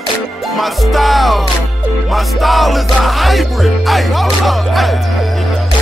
My style, my style is a hybrid. Hey, hold up, hey.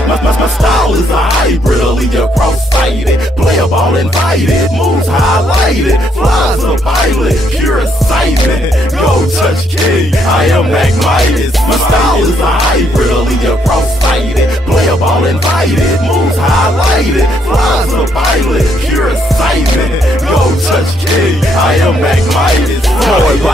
My, my, my style is a hybrid, leave you cross-sighted Play a ball invited, moves highlighted Flies a pilot, pure excitement Golden Touch King, I am Mac Midas My style is a hybrid, leave you cross-sighted Play a ball invited, moves highlighted Flies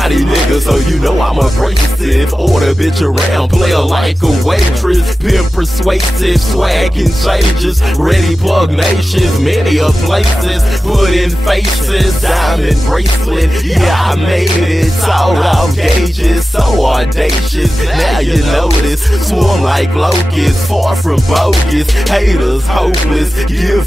Body nigga, so you know I'm abrasive. Order bitch around, play a like a waitress. Pimp persuasive swagging changes, ready plug nations, many of places, put in faces, diamond bracelet, yeah I made it, sold out gauges, so audacious, now you notice, swarm like locusts, far from bogus, haters hopeless, give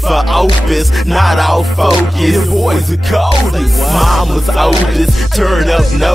for opus, not all focus, boys are coldest, mama's oldest, turn up noses,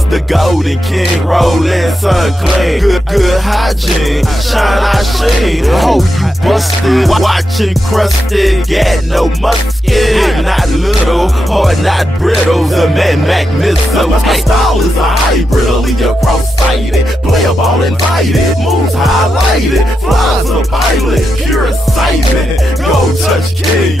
the golden king, rolling sun clean, good, good hygiene, shine I sheen, oh you busted, watching crusted, get no musket, not little or not brittle, the man Mac missile, my style is a hybrid, you cross-sighted, play a ball invited, moves highlighted, flies a pilot, pure excitement, go touch king,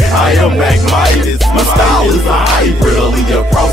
I am Mac Midas, my style is a hybrid, you cross-sighted,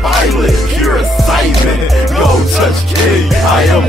pilot, pure excitement. Golden Touch King, I am